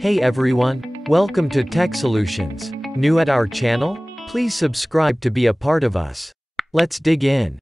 Hey everyone, welcome to TechSolutionZ. New at our channel? Please subscribe to be a part of us. Let's dig in.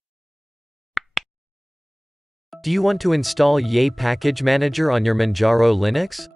Do you want to install Yay Package Manager on your Manjaro Linux?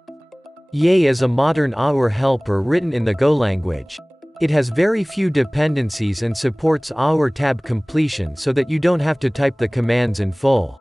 Yay is a modern AUR helper written in the Go language. It has very few dependencies and supports AUR tab completion so that you don't have to type the commands in full.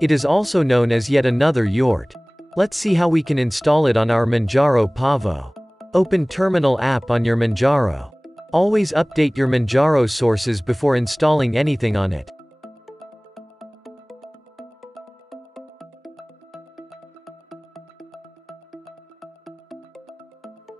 It is also known as yet another Yogurt. Let's see how we can install it on our Manjaro Pahvo. Open Terminal app on your Manjaro. Always update your Manjaro sources before installing anything on it.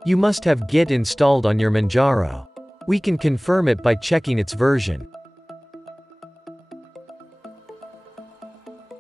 You must have Git installed on your Manjaro. We can confirm it by checking its version.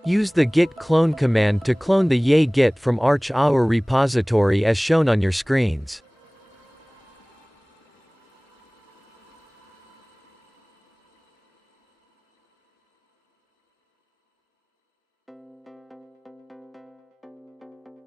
Use the git clone command to clone the yay git from Arch AUR repository as shown on your screens.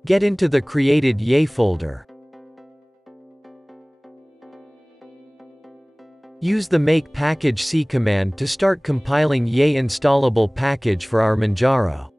Get into the created yay folder. Use the make package c command to start compiling Yay installable package for our Manjaro.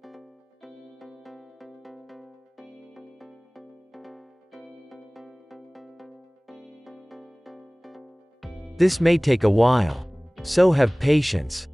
This may take a while. So have patience.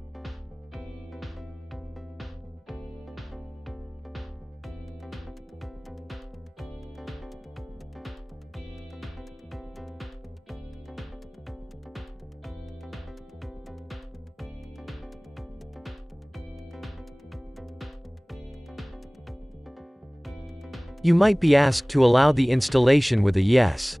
You might be asked to allow the installation with a yes.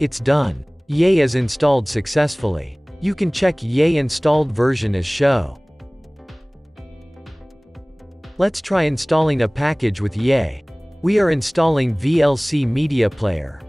It's done. Yay is installed successfully. You can check Yay installed version as show. Let's try installing a package with Yay. We are installing VLC Media Player.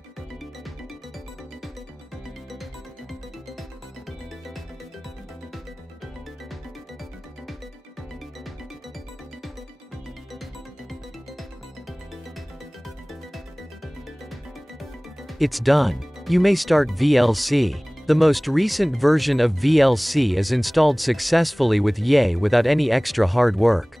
It's done. You may start VLC. The most recent version of VLC is installed successfully with Yay without any extra hard work.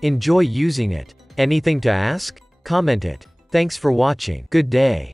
Enjoy using it. Anything to ask? Comment it. Thanks for watching. Good day.